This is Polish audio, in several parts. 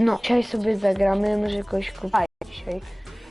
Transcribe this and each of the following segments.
No, dzisiaj sobie zagramy, może kogoś kupić dzisiaj.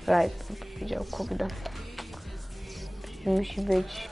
Live powiedział, kurde. Musi być...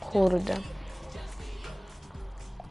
Kurde.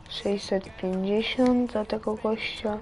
650 za tego gościa.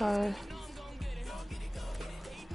Ale...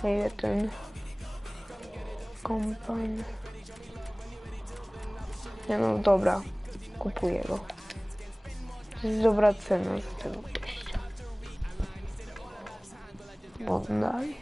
A ile ten... Nie no, dobra. Kupuję go. To jest dobra cena za tego gościa. Oddaj.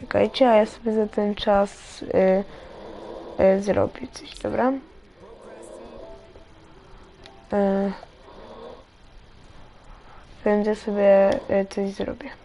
Czekajcie, a ja sobie za ten czas y, y, zrobię coś, dobra? Y, Będę sobie y, coś zrobię.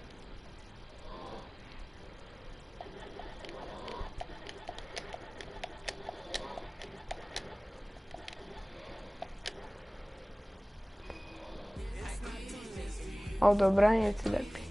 O dobra, jest lepiej.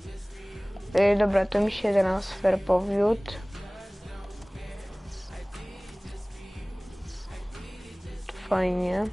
Yy, dobra, to mi się transfer powiódł. Fajnie.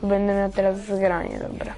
Tu będę miał teraz zgranie, dobra.